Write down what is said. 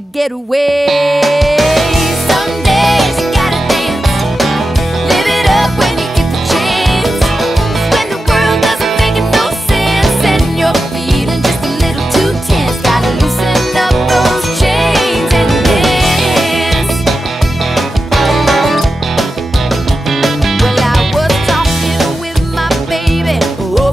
to get away.